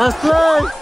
Last play.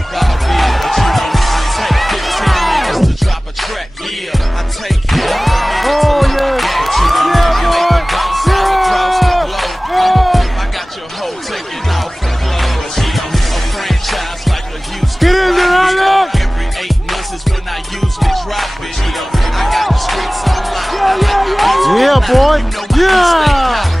Yeah, boy. Yeah.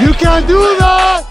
You can't do that.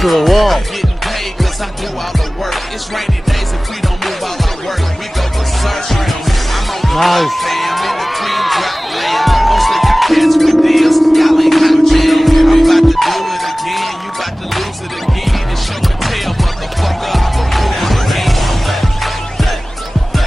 To the wall. Getting paid cause I do all the work. It's rainy days if we don't move all our work. We go berserk. I'm on the Nice. fam, in the drop land. Most of cats with deals, y'all ain't hot jam. I'm about to do it again, you about to lose it again. It's show and tell, motherfucker. I'm a fool again.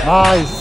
Nice.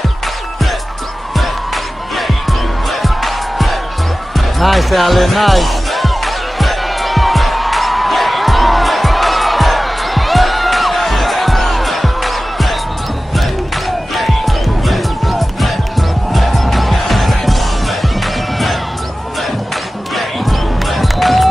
Nice, Allen. Nice.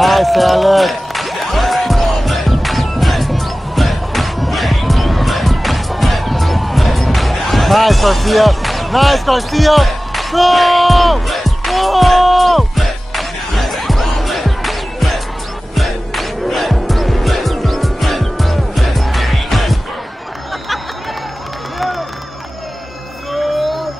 Nice. Nice, Garcia. Nice, Garcia. Go! Go!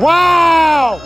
Wow!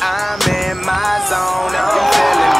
I'm in my zone, I'm feeling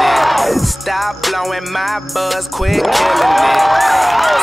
it. Stop blowing my buzz, quit killing it.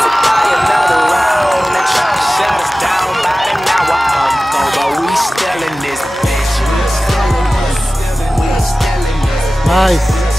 So another round and try to shut us down. By an hour but we still in this bitch. We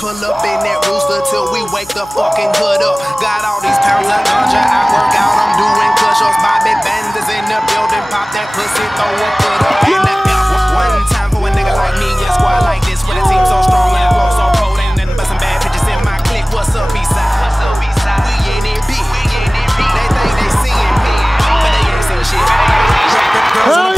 pull up in that rooster till we wake the fucking hood up. Got all these pounds of ganja, I work out, I'm doing push-ups. Bobby Benders in the building, pop that pussy, throw a foot up in the air. One time for a nigga like me, yeah, squad like this, with a team so strong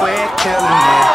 quit killing it.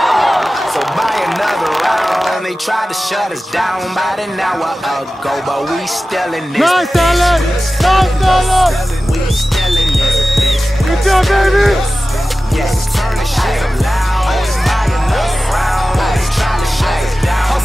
So buy another round. They tried to shut us down about an hour ago, but we still in this. Nice, Alan. Nice, Alan. We still in this. Good job, baby. Yes, turn the shit loud. Buy another round. They tried to shut us down.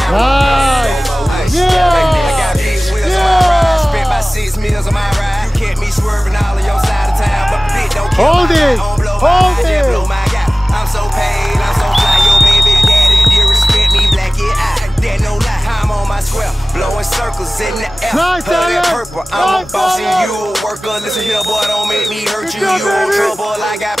Nice. Yeah. Yeah. got big Yeah. my ride. Spent about six meals on my ride. You kept me swerving all of your side of town, but bitch don't kill Hold my it. Hold it. just blow my guy. I'm so paid, I'm so fly. Your baby daddy dear respect me, black yeah I. That no lie, I'm on my square, blowing circles in the air. Nice, Hooded purple, I'm Nice, a boss and you a worker. Listen here, boy, don't make me hurt you. You baby. trouble, I got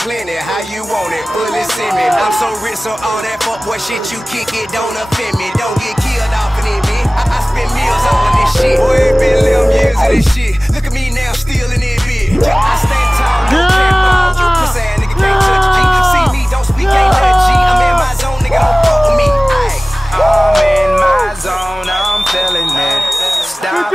plenty. How you want it? Bullets in me. I'm so rich, so all that fuck boy shit you kick it don't offend me. Don't get killed off in it, man. I, I spend meals on this shit. Boy,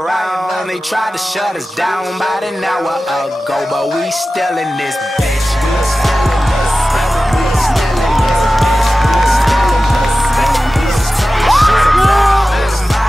another. They tried to shut us down about an hour ago, but we still in this bitch. We still in this. We still in this bitch. We still in this. We around.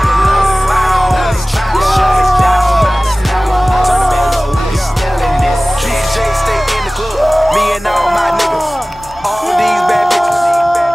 Another round. They tried to shut us down about an hour ago, but we still in this. DJ stay in the club, me and all my niggas. All these bad bitches,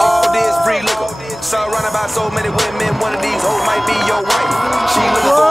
all this free liquor. Surrounded about so many women, one of these hoes might be your wife. She looking for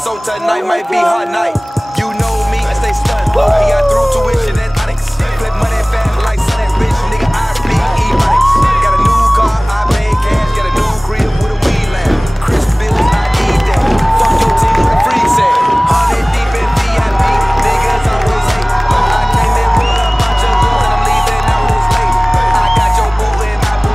so tonight might be hot night. You know me, I stay stunned. Low key, I threw tuition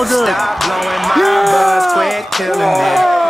Good. Stop blowing my buzz, quit killing it.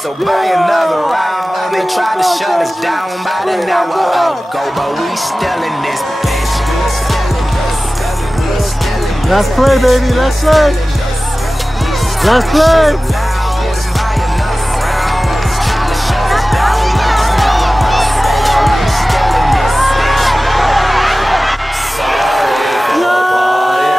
So buy another round. They tried to shut us down about an hour ago, but we still in this bitch. We still in this. We still in this. Let's play, baby. Let's play. Let's play.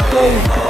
Happened.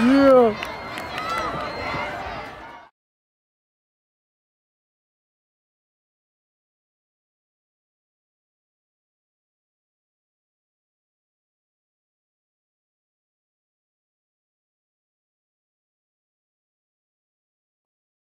Yeah.